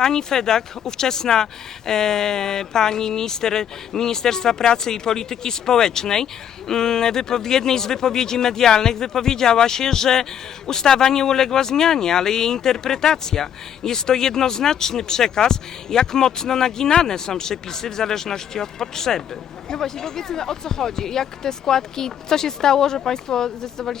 Pani Fedak, ówczesna e, pani minister Ministerstwa Pracy i Polityki Społecznej, mm, w jednej z wypowiedzi medialnych wypowiedziała się, że ustawa nie uległa zmianie, ale jej interpretacja. Jest to jednoznaczny przekaz, jak mocno naginane są przepisy w zależności od potrzeby. No właśnie, powiedzmy o co chodzi. Jak te składki, co się stało, że Państwo zdecydowali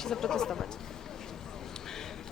się zaprotestować?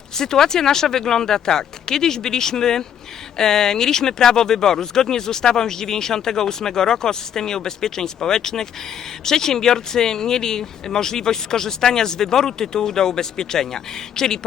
Sytuacja nasza wygląda tak. Kiedyś byliśmy, e, mieliśmy prawo wyboru. Zgodnie z ustawą z 98 roku o systemie ubezpieczeń społecznych przedsiębiorcy mieli możliwość skorzystania z wyboru tytułu do ubezpieczenia. Czyli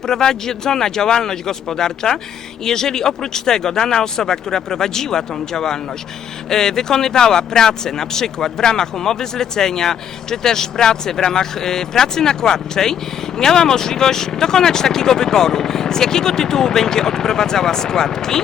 prowadzona działalność gospodarcza, jeżeli oprócz tego dana osoba, która prowadziła tą działalność, e, wykonywała pracę na przykład w ramach umowy zlecenia, czy też pracę w ramach e, pracy nakładczej, miała możliwość dokonać takiego wyboru, z jakiego tytułu będzie odprowadzała składki.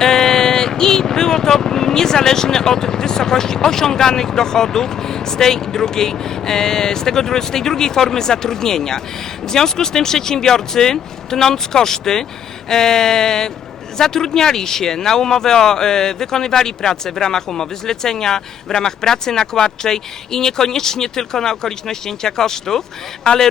E, I było to niezależne od wysokości osiąganych dochodów z tej drugiej, e, z, tego, z tej drugiej formy zatrudnienia. W związku z tym przedsiębiorcy, tnąc koszty, e, zatrudniali się na umowę, o, e, wykonywali pracę w ramach umowy zlecenia, w ramach pracy nakładczej i niekoniecznie tylko na okoliczność cięcia kosztów, ale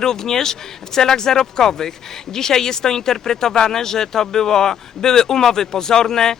również w celach zarobkowych. Dzisiaj jest to interpretowane, że to było, były umowy pozorne,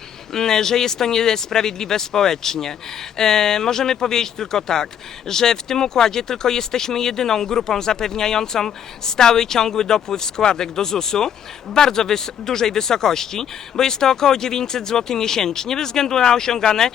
że jest to niesprawiedliwe społecznie. E, możemy powiedzieć tylko tak, że w tym układzie tylko jesteśmy jedyną grupą zapewniającą stały, ciągły dopływ składek do ZUS-u w bardzo wys- dużej wysokości, bo jest to około 900 zł miesięcznie, bez względu na osiągane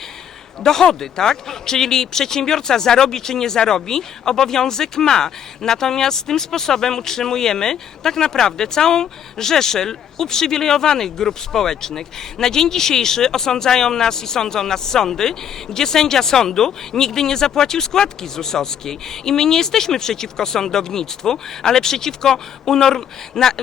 dochody, tak? Czyli przedsiębiorca zarobi czy nie zarobi, obowiązek ma. Natomiast tym sposobem utrzymujemy tak naprawdę całą rzeszę uprzywilejowanych grup społecznych. Na dzień dzisiejszy osądzają nas i sądzą nas sądy, gdzie sędzia sądu nigdy nie zapłacił składki ZUS-owskiej. I my nie jesteśmy przeciwko sądownictwu, ale przeciwko unorm...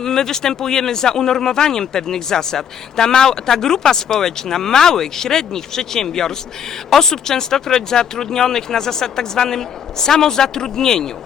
my występujemy za unormowaniem pewnych zasad. Ta, ta grupa społeczna małych, średnich przedsiębiorstw, osób częstokroć zatrudnionych na zasad tak zwanym samozatrudnieniu.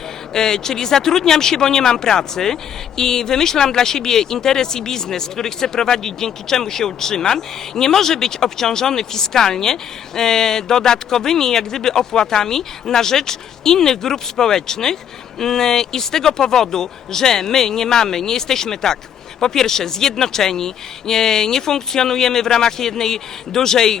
E, Czyli zatrudniam się, bo nie mam pracy i wymyślam dla siebie interes i biznes, który chcę prowadzić, dzięki czemu się utrzymam, nie może być obciążony fiskalnie e, dodatkowymi jak gdyby opłatami na rzecz innych grup społecznych Mm, i z tego powodu, że my nie mamy, nie jesteśmy tak po pierwsze zjednoczeni, nie, nie funkcjonujemy w ramach jednej dużej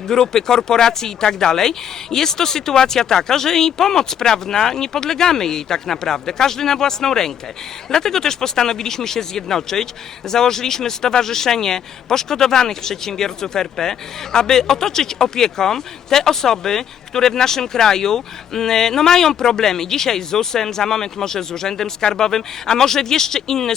grupy korporacji i tak dalej. Jest to sytuacja taka, że i pomoc prawna nie podlegamy jej tak naprawdę, każdy na własną rękę. Dlatego też postanowiliśmy się zjednoczyć, założyliśmy Stowarzyszenie Poszkodowanych Przedsiębiorców RP, aby otoczyć opieką te osoby, które w naszym kraju mm, no, mają problemy. Dzisiaj z ZUS-em, za moment może z Urzędem Skarbowym, a może w jeszcze inny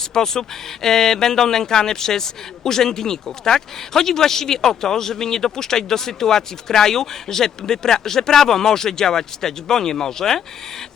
sposób e, będą nękane przez urzędników. Tak? Chodzi właściwie o to, żeby nie dopuszczać do sytuacji w kraju, że, by pra, że prawo może działać wstecz, bo nie może,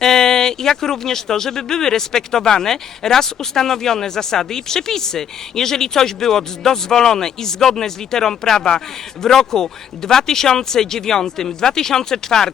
e, jak również to, żeby były respektowane raz ustanowione zasady i przepisy. Jeżeli coś było dozwolone i zgodne z literą prawa w roku 2009, 2004,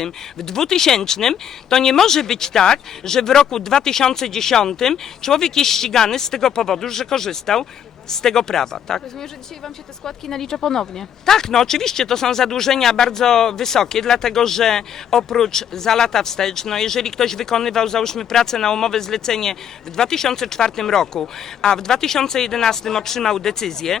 w 2000, to nie może być tak, że w roku 2010 człowiek jest ścigany z tego powodu, że korzystał z tego prawa, tak? Rozumiem, że dzisiaj Wam się te składki nalicza ponownie. Tak, no oczywiście to są zadłużenia bardzo wysokie, dlatego że oprócz za lata wstecz, no jeżeli ktoś wykonywał załóżmy pracę na umowę zlecenie w 2004 roku, a w 2011 otrzymał decyzję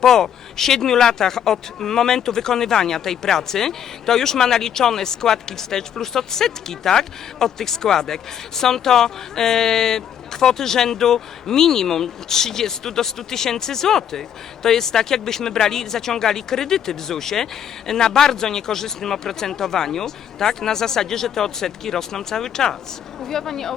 po siedmiu latach od momentu wykonywania tej pracy, to już ma naliczone składki wstecz plus odsetki, tak, od tych składek. Są to e, kwoty rzędu minimum 30 do 100 tysięcy złotych. To jest tak, jakbyśmy brali, zaciągali kredyty w ZUS-ie na bardzo niekorzystnym oprocentowaniu, tak, na zasadzie, że te odsetki rosną cały czas. Mówiła Pani o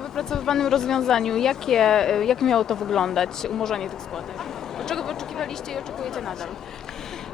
wypracowywanym rozwiązaniu. Jakie, jak miało to wyglądać, umorzenie tych składek? Czego oczekiwaliście i oczekujecie nadal?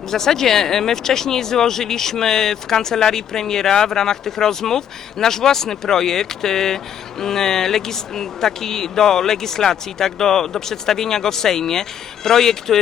W zasadzie e, my wcześniej złożyliśmy w kancelarii premiera w ramach tych rozmów nasz własny projekt e, m, taki do legislacji, tak, do, do przedstawienia go w Sejmie. Projekt e,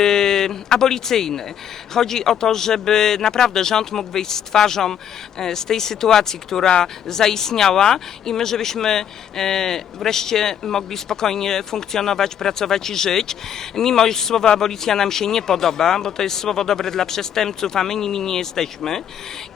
abolicyjny. Chodzi o to, żeby naprawdę rząd mógł wyjść z twarzą e, z tej sytuacji, która zaistniała i my, żebyśmy e, wreszcie mogli spokojnie funkcjonować, pracować i żyć. Mimo iż słowo abolicja nam się nie podoba, bo to jest słowo dobre dla przestępców, a my nimi nie jesteśmy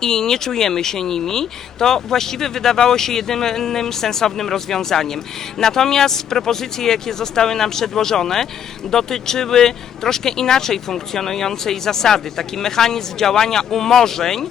i nie czujemy się nimi, to właściwie wydawało się jedynym sensownym rozwiązaniem. Natomiast propozycje, jakie zostały nam przedłożone, dotyczyły troszkę inaczej funkcjonującej zasady, taki mechanizm działania umorzeń,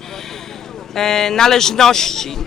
e, należności,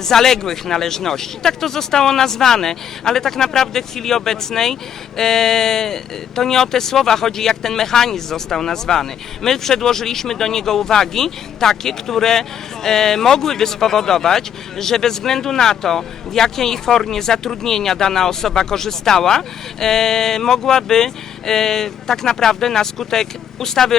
zaległych należności. Tak to zostało nazwane, ale tak naprawdę w chwili obecnej e, to nie o te słowa chodzi, jak ten mechanizm został nazwany. My przedłożyliśmy do niego uwagi takie, które e, mogłyby spowodować, że bez względu na to, w jakiej formie zatrudnienia dana osoba korzystała, e, mogłaby e, tak naprawdę na skutek ustawy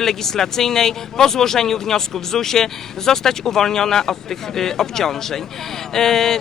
legislacyjnej po złożeniu wniosku w ZUS-ie zostać uwolniona od tych e, obciążeń. E,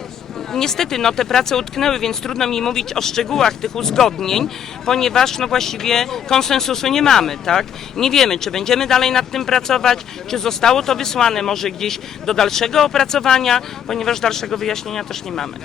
Niestety no, te prace utknęły, więc trudno mi mówić o szczegółach tych uzgodnień, ponieważ no, właściwie konsensusu nie mamy. Tak? Nie wiemy, czy będziemy dalej nad tym pracować, czy zostało to wysłane może gdzieś do dalszego opracowania, ponieważ dalszego wyjaśnienia też nie mamy.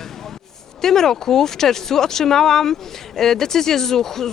W tym roku, w czerwcu, otrzymałam e, decyzję z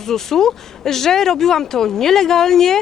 ZUS-u, że robiłam to nielegalnie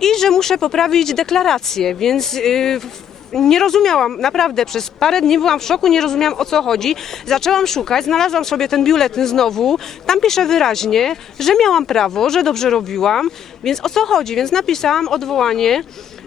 i że muszę poprawić deklarację, więc w- nie rozumiałam, naprawdę przez parę dni byłam w szoku, nie rozumiałam o co chodzi. Zaczęłam szukać, znalazłam sobie ten biuletyn znowu. Tam pisze wyraźnie, że miałam prawo, że dobrze robiłam, więc o co chodzi? Więc napisałam odwołanie,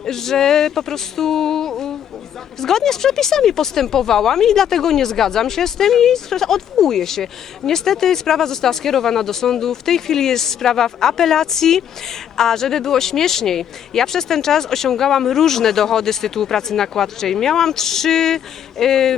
że po prostu zgodnie z przepisami postępowałam i dlatego nie zgadzam się z tym i odwołuję się. Niestety sprawa została skierowana do sądu. W tej chwili jest sprawa w apelacji, a żeby było śmieszniej, ja przez ten czas osiągałam różne dochody z tytułu pracy nakładczej. Miałam trzy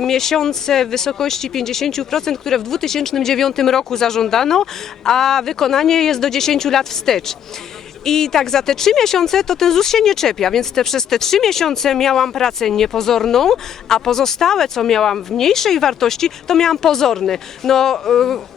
y, miesiące w wysokości 50%, które w 2009 roku zażądano, a wykonanie jest do 10 lat wstecz. I tak za te trzy miesiące to ten ZUS się nie czepia, więc te, przez te trzy miesiące miałam pracę niepozorną, a pozostałe, co miałam w mniejszej wartości, to miałam pozorne. No,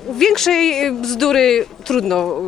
y, większej bzdury trudno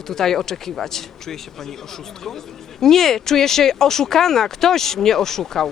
y, tutaj oczekiwać. Czuje się Pani oszustką? Nie, czuję się oszukana, ktoś mnie oszukał.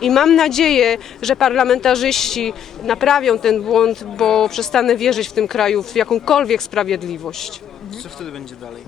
I mam nadzieję, że parlamentarzyści naprawią ten błąd, bo przestanę wierzyć w tym kraju w jakąkolwiek sprawiedliwość. Co wtedy będzie dalej?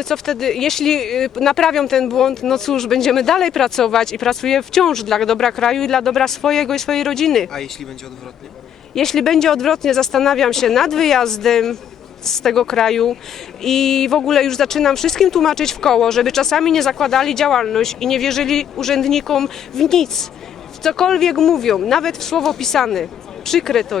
Y, co wtedy, jeśli y, naprawią ten błąd, no cóż, będziemy dalej pracować i pracuję wciąż dla dobra kraju i dla dobra swojego i swojej rodziny. A jeśli będzie odwrotnie? Jeśli będzie odwrotnie, zastanawiam się nad wyjazdem z tego kraju i w ogóle już zaczynam wszystkim tłumaczyć w koło, żeby czasami nie zakładali działalność i nie wierzyli urzędnikom w nic, w cokolwiek mówią, nawet w słowo pisane. Przykre to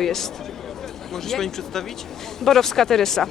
jest. Może się Pani przedstawić? Borowska Teresa.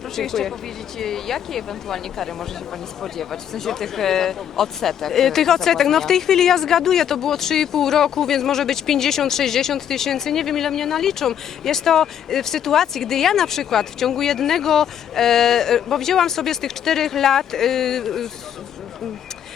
Proszę Dziękuję. jeszcze powiedzieć, e, jakie ewentualnie kary może się Pani spodziewać, w sensie tych e, odsetek? E, Tych odsetek, no w tej chwili ja zgaduję, to było 3,5 roku, więc może być 50-60 tysięcy, nie wiem ile mnie naliczą. Jest to w sytuacji, gdy ja na przykład w ciągu jednego, e, e, bo wzięłam sobie z tych czterech lat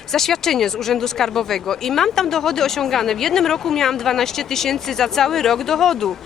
zaświadczenie z Urzędu Skarbowego i mam tam dochody osiągane. W jednym roku miałam 12 tysięcy za cały rok dochodu.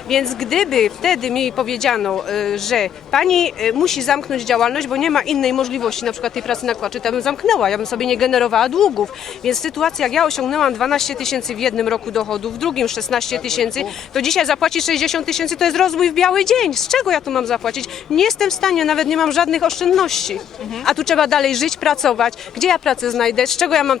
Więc gdyby wtedy mi powiedziano, y, że pani y, musi zamknąć działalność, bo nie ma innej możliwości, na przykład tej pracy nakładczej, to ja bym zamknęła, ja bym sobie nie generowała długów. Więc sytuacja, jak ja osiągnęłam 12 tysięcy w jednym roku dochodu, w drugim 16 tysięcy, to dzisiaj zapłacić 60 tysięcy to jest rozwój w biały dzień. Z czego ja tu mam zapłacić? Nie jestem w stanie, nawet nie mam żadnych oszczędności. A tu trzeba dalej żyć, pracować. Gdzie ja pracę znajdę? Z czego ja mam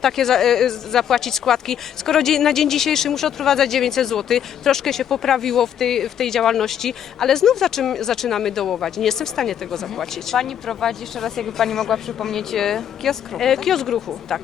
takie za, e, zapłacić składki? Skoro dzie- na dzień dzisiejszy muszę odprowadzać 900 zł, troszkę się poprawiło w tej, w tej działalności, ale znów zaczym, zaczynamy dołować. Nie jestem w stanie tego zapłacić. Pani prowadzi, jeszcze raz jakby Pani mogła przypomnieć, e, kiosk ruchu, E, tak? kiosk gruchu, tak.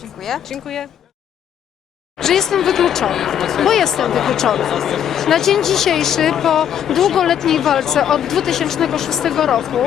Dziękuję. Dziękuję. Że jestem wykluczony, bo jestem wykluczony. Na dzień dzisiejszy, po długoletniej walce od 2006 roku,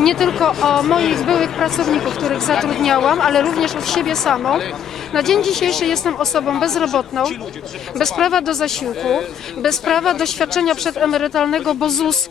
nie tylko o moich byłych pracowników, których zatrudniałam, ale również od siebie samą, na dzień dzisiejszy jestem osobą bezrobotną, bez prawa do zasiłku, bez prawa do świadczenia przedemerytalnego, bo ZUS,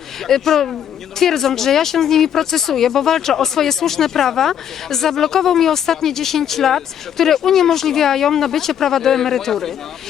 y, twierdząc, że ja się z nimi procesuję, bo walczę o swoje słuszne prawa, zablokował mi ostatnie 10 lat, które uniemożliwiają nabycie prawa do emerytury.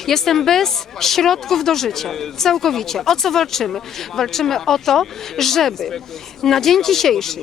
Jestem bez środków do życia, całkowicie. O co walczymy? Walczymy o to, żeby na dzień dzisiejszy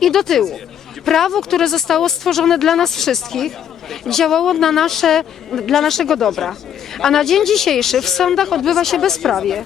i do tyłu prawo, które zostało stworzone dla nas wszystkich, działało na nasze, dla naszego dobra. A na dzień dzisiejszy w sądach odbywa się bezprawie.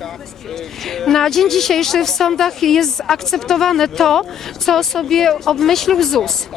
Na dzień dzisiejszy w sądach jest akceptowane to, co sobie obmyślił ZUS.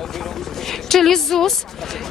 Czyli ZUS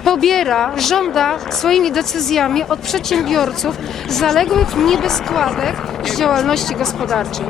pobiera, żąda swoimi decyzjami od przedsiębiorców zaległych niby składek z działalności gospodarczej.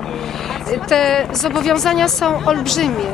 Te zobowiązania są olbrzymie.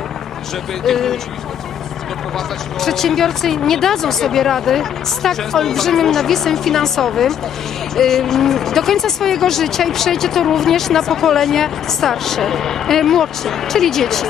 Przedsiębiorcy nie dadzą sobie rady z tak olbrzymim nawisem finansowym ym, do końca swojego życia i przejdzie to również na pokolenie starsze, y, młodsze, czyli dzieci.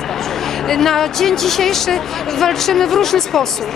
Na dzień dzisiejszy walczymy w różny sposób.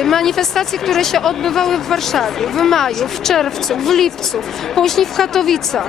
Y, Manifestacje, które się odbywały w Warszawie w maju, w czerwcu, w lipcu, później w Katowicach.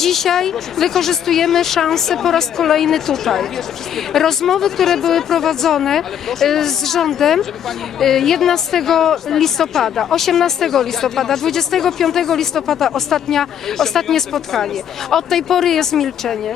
Dzisiaj wykorzystujemy szansę po raz kolejny tutaj. Rozmowy, które były prowadzone y, z rządem y, 11 listopada, 18 listopada, 25 listopada ostatnia, ostatnie spotkanie. Od tej pory jest milczenie.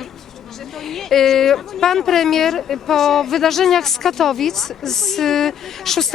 Y, Pan premier po wydarzeniach z Katowic z 6,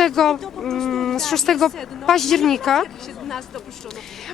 mm, z 6 października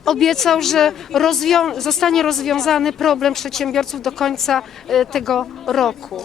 obiecał, że rozwią- zostanie rozwiązany problem przedsiębiorców do końca y, tego roku.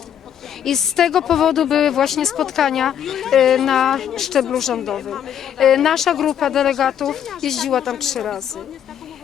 I z tego powodu były właśnie spotkania y, na szczeblu rządowym. Nasza grupa delegatów jeździła tam trzy razy.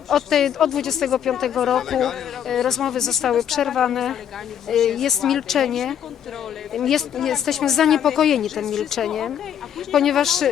Od, od 25 roku e, rozmowy zostały przerwane, e, jest milczenie. Jest, jesteśmy zaniepokojeni tym milczeniem, ponieważ e,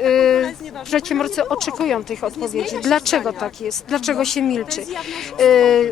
przedsiębiorcy oczekują tych odpowiedzi. Dlaczego tak jest? Dlaczego się milczy?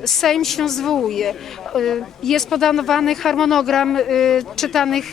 Sejm się zwołuje. Jest podawany harmonogram czytanych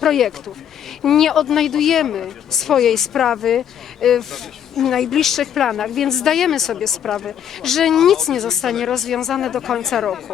projektów. Nie odnajdujemy swojej sprawy w najbliższych planach, więc zdajemy sobie sprawę, że nic nie zostanie rozwiązane do końca roku.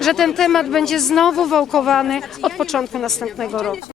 Że ten temat będzie znowu wałkowany od początku następnego roku.